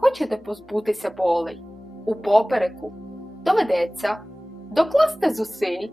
Хочете позбутися болей у попереку? Доведеться докласти зусиль,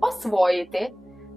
освоїти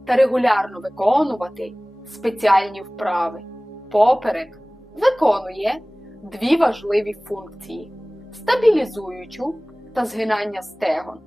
та регулярно виконувати спеціальні вправи. Поперек виконує дві важливі функції: стабілізуючу та згинання стегон.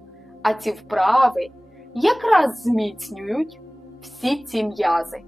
А ці вправи якраз зміцнюють всі ці м'язи.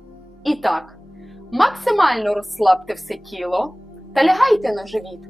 І так, максимально розслабте все тіло та лягайте на живіт.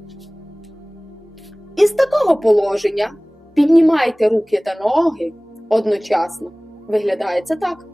Із такого положення піднімайте руки та ноги одночасно. Виглядає це так.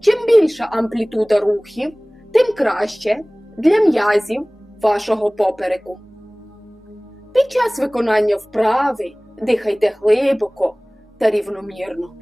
Чим більша амплітуда рухів, тим краще для м'язів вашого попереку. Під час виконання вправи дихайте глибоко та рівномірно.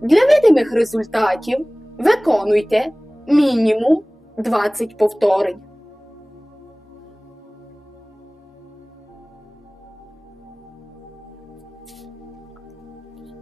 Для видимих результатів виконуйте мінімум 20 повторень.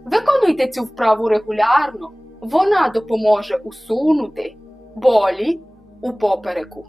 Виконуйте цю вправу регулярно, вона допоможе усунути болі у попереку.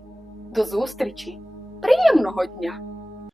До зустрічі! Приємного дня!